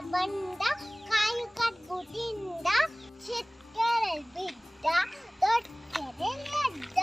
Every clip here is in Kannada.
ಬಂದ ಕಾಯು ಕಟ್ಬುಟ್ಟಿಂದ ಚಿಕ್ಕರೆ ಬಿದ್ದ, ದೊಡ್ಡ ನಡ್ಡ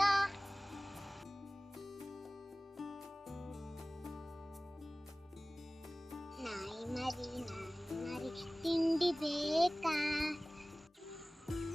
ನಾಯಿ ಮರಿ ನಾಯಿ ಮರಿ, ತಿಂಡಿ ಬೇಕಾ?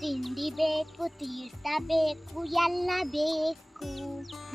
ತಿಂಡಿ ಬೇಕು, ತೀರ್ಥ ಬೇಕು, ಎಲ್ಲ ಬೇಕು.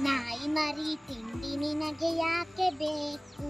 ನಾಯಿ ಮರಿ, ತಿಂಡಿ ನಿನಗೆ ಯಾಕೆ ಬೇಕು?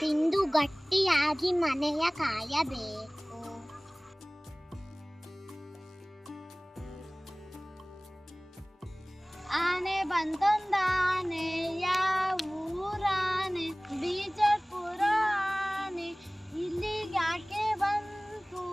ತಿಂದು ಗಟ್ಟಿಯಾಗಿ ಮನೆಯ ಕಾಯಬೇಕು. ಆನೆ ಬಂತೊಂದಾನೆ ಊರಾನೆ, ಬೀಜಪುರ ಆನೆ ಇಲ್ಲಿ ಯಾಕೆ ಬಂತು?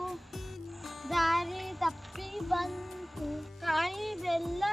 ದಾರಿ ತಪ್ಪಿ ಬಂತು ಕಾಯಿ ಬೆಲ್ಲ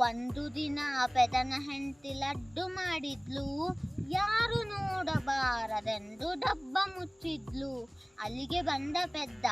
ಒಂದು ದಿನ ಪೆದನ ಹೆಂಡತಿ ಲಡ್ಡು ಮಾಡಿದ್ಲು. ಯಾರು ನೋಡಬಾರದೆಂದು ಡಬ್ಬ ಮುಚ್ಚಿದ್ಲು. ಅಲ್ಲಿಗೆ ಬಂದ ಪೆದ್ದ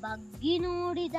ಬಗ್ಗಿ ನೋಡಿದ.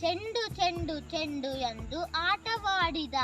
ಚೆಂಡು ಚೆಂಡು ಚೆಂಡು ಎಂದು ಆಟವಾಡಿದ.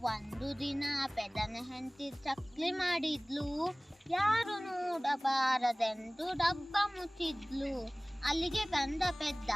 ಒಂದು ದಿನ ಪೆದನ ಹೆಂಡತಿ ಚಕ್ಲಿ ಮಾಡಿದ್ಲು. ಯಾರು ನೋಡಬಾರದೆಂದು ಡಬ್ಬ ಮುಚ್ಚಿದ್ಲು. ಅಲ್ಲಿಗೆ ಬಂದ ಪೆದ್ದ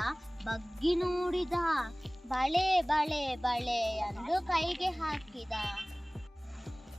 ಬಗ್ಗಿ ನೋಡಿದ. ಬಳೆ ಬಳೆ ಬಳೆ ಎಂದು ಕೈಗೆ ಹಾಕಿದ.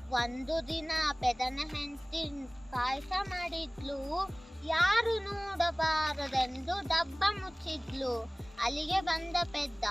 ಒಂದು ದಿನ ಪೆದನ ಹೆಂಡತಿ ಪಾಯಸ ಮಾಡಿದ್ಲು. ಯಾರು ನೋಡಬಾರದೆಂದು ಡಬ್ಬ ಮುಚ್ಚಿದ್ಲು. ಅಲ್ಲಿಗೆ ಬಂದ ಪೆದ್ದ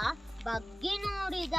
ಬಗ್ಗಿ ನೋಡಿದ.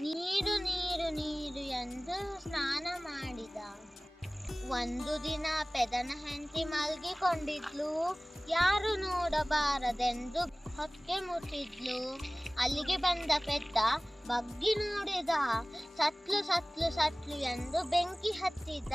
ನೀರು ನೀರು ನೀರು ಎಂದು ಸ್ನಾನ ಮಾಡಿದ. ಒಂದು ದಿನ ಪೆದನ ಹೆಂಡತಿ ಮಲಗಿಕೊಂಡಿದ್ಲು. ಯಾರು ನೋಡಬಾರದೆಂದು ಹೊಕ್ಕೆ ಮುಟ್ಟಿದ್ಲು. ಅಲ್ಲಿಗೆ ಬಂದ ಪೆದ್ದ, ಬಗ್ಗಿ ನೋಡಿದ, ಸತ್ಲು ಸತ್ಲು ಸತ್ಲು ಎಂದು ಬೆಂಕಿ ಹತ್ತಿದ